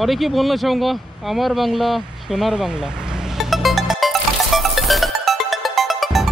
और एक ही बोलना चाहूँगा अमर बांग्ला सोनार बांग्ला।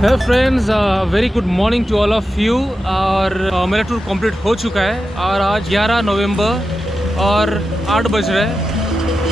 है friends very good morning to all of you और uh, मेरा टूर कंप्लीट हो चुका है और आज 11 नवंबर और 8 बज रहे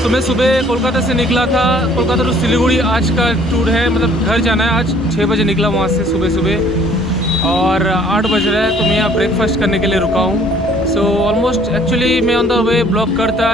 तो मैं सुबह कोलकाता से निकला था। कोलकाता टू सिलीगुड़ी आज का टूर है। मतलब घर जाना है आज। 6 बजे निकला वहाँ से सुबह सुबह। और 8 बज रहा है तो मैं यहाँ ब्रेकफास्ट करने के लिए रुका हूँ। सो ऑलमोस्ट एक्चुअली मैं ऑन द वे ब्लॉक करता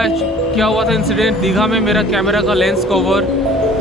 क्या हुआ था इंसिडेंट दीघा में मेरा कैमरा का लेंस कवर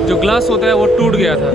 जो ग्लास होता है, वो टूट गया था।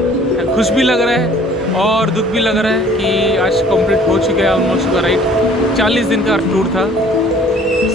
खुश भी लग रहा है और दुख भी लग रहा है कि आज कंप्लीट हो चुका है ऑलमोस्ट का राइट 40 दिन का टूर था।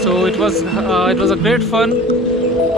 So it was it was a great fun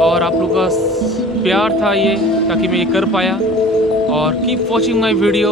और आप लोग का प्यार था ये, ताकि मैं ये कर पाया। और keep watching my video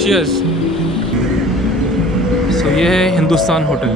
cheers so ये है हिंदुस्तान होटल।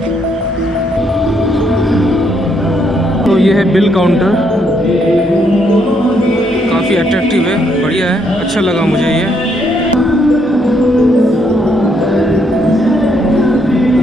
तो ये है बिल काउंटर। काफ़ी अट्रैक्टिव है, बढ़िया है अच्छा लगा मुझे ये।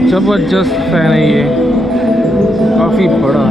ज़बरदस्त फ़ैन है ये। काफ़ी बड़ा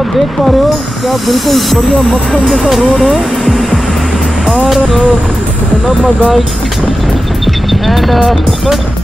आप देख पा रहे हो क्या बिल्कुल बढ़िया मक्खन जैसा रोड है। और लव माई बाइक एंड बस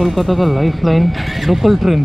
कोलकाता का लाइफ लाइन लोकल ट्रेन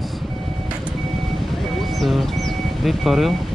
देख पा रहे हो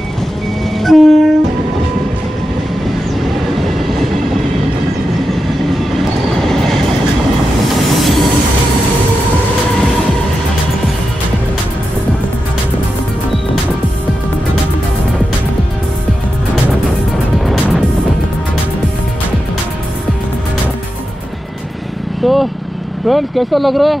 फ्रेंड्स कैसा लग रहा है?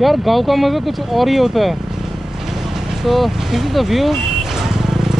यार, गाँव का मज़ा कुछ और ही होता है। तो this is the view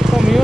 from you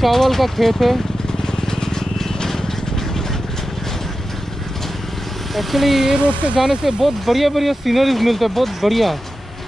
चावल का खेत है। एक्चुअली ये रोड से जाने से बहुत बढ़िया बढ़िया सीनरीज मिलते हैं, बहुत बढ़िया।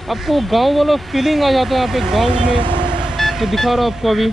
आपको गाँव वाला फीलिंग आ जाता है यहाँ पे, गाँव में। तो दिखा रहा हूँ आपको अभी।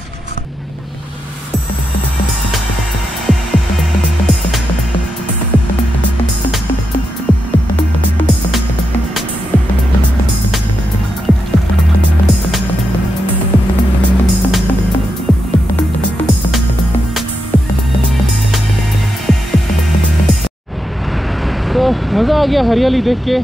आ गया हरियाली देख के।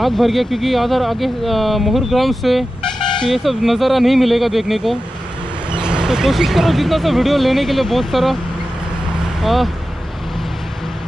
आग भर गया क्योंकि आधर आगे मोहर ग्राम से तो ये सब नज़ारा नहीं मिलेगा देखने को। तो कोशिश करो जितना सा वीडियो लेने के लिए बहुत सारा। आ,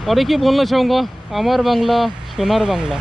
और एक ही बोलना चाहूँगा अमर बांग्ला सोनार बांग्ला।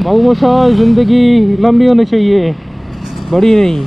बाबू मोशा ज़िंदगी लंबी होनी चाहिए बड़ी नहीं।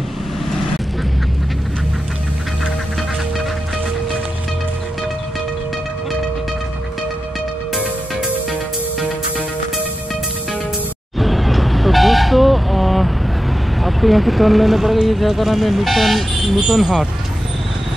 आपको यहाँ से टर्न लेना पड़ेगा। ये जगह नाम है नूतन नूतन हाट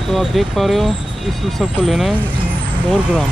तो आप देख पा रहे हो, इस उत्सव को लेना है। मोर ग्राम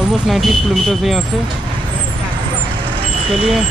ऑलमोस्ट 90 किलोमीटर है यहाँ से। चलिए।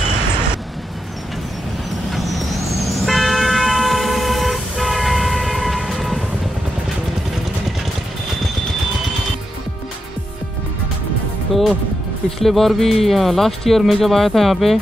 तो पिछले बार भी लास्ट ईयर में जब आया था यहाँ पे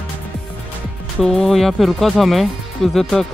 तो यहाँ पे रुका था मैं। कुछ देर तक,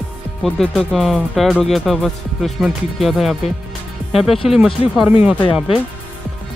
बहुत देर तक टायर्ड हो गया था, बस रिफ्रेशमेंट ठीक किया था यहाँ पे। यहाँ पे एक्चुअली मछली फ़ार्मिंग होता है यहाँ पे।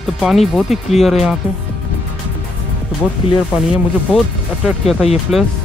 तो पानी बहुत ही क्लियर है यहाँ पे। तो बहुत क्लियर पानी है। मुझे बहुत अट्रैक्ट किया था ये प्लेस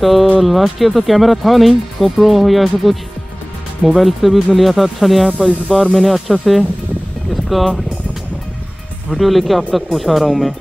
तो लास्ट ईयर तो कैमरा था नहीं कोप्रो या ऐसे कुछ। मोबाइल से भी लिया था अच्छा नहीं आया। पर इस बार मैंने अच्छा से इसका वीडियो लेके आप तक पहुँचा रहा हूँ मैं।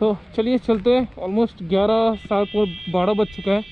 तो चलिए चलते हैं। ऑलमोस्ट ग्यारह साल पर बारह बज चुका है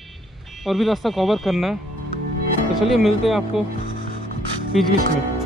और भी रास्ता कवर करना है। तो चलिए मिलते हैं आपको बीच बीच में।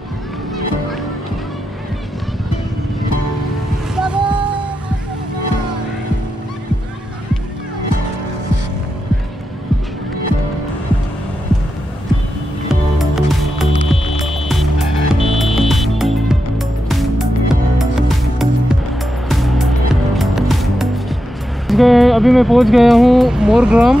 अभी मैं पहुँच गया हूँ मोरग्राम।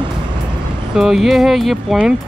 तो ये है ये पॉइंट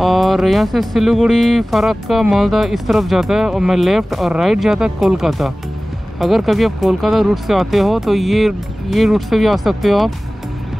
और यहाँ से सिलीगुड़ी, फरक्का, मालदा इस तरफ़ जाता है और मैं लेफ़्ट और राइट जाता है कोलकाता। अगर कभी आप कोलकाता रूट से आते हो तो ये ये रूट से भी आ सकते हो आप।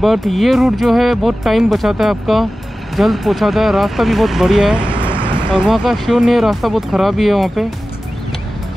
बट ये रूट जो है, बहुत टाइम बचाता है आपका। जल्द पहुँचाता है। रास्ता भी बहुत बढ़िया है। और वहाँ का है रास्ता बहुत ख़राब ही है वहाँ पर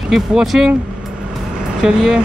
कीप वॉचिंग चलिए।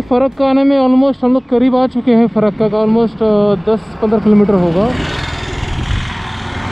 अभी फ़र्क का आने में ऑलमोस्ट हम लोग करीब आ चुके हैं फ़र्क का ऑलमोस्ट दस पंद्रह किलोमीटर होगा।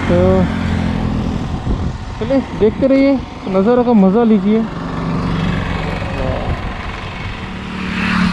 तो चलिए, देखते रहिए नज़ारा का मज़ा लीजिए।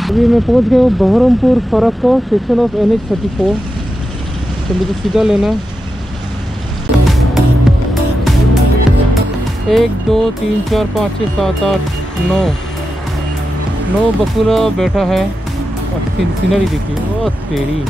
अभी मैं पहुँच गया हूँ बहरमपुर फ़र्क का section of N H thirty four तो मुझे सीधा लेना है। एक, दो, तीन, चार, पाँच, छः, सात, आठ, नौ। नो बकुला बैठा है और सीनरी देखिए। वो तेरी।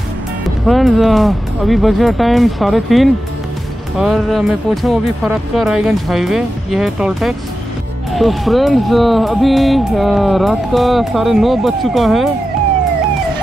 फ्रेंड्स अभी बजा टाइम साढ़े तीन और मैं पूछूँ अभी फरक्का रायगंज हाईवे ये है टोल टैक्स तो फ्रेंड्स अभी रात का साढ़े नौ बज चुका है।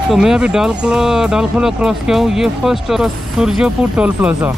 तो मैं अभी डालखोला डालखोला क्रॉस किया हूँ। ये फ़र्स्ट सूर्यपुर टोल प्लाज़ा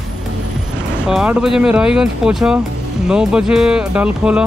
आठ बजे मैं रायगंज पहुँचा, नौ बजे डालखोला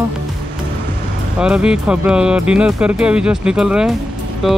और अभी डिनर करके अभी जस्ट निकल रहे हैं। तो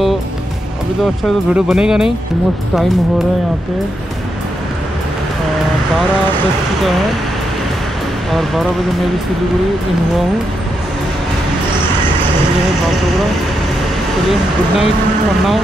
अभी तो अच्छा तो वीडियो बनेगा नहीं। ऑलमोस्ट टाइम हो रहा है यहाँ पे। बारह बज चुका है और बारह बजे मैं भी सिलीगुड़ी इन हुआ हूँ। ये है बागडोगरा चलिए good night now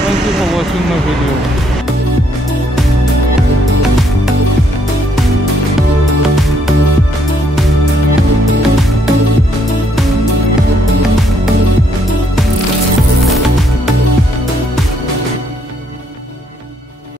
thank you for watching my video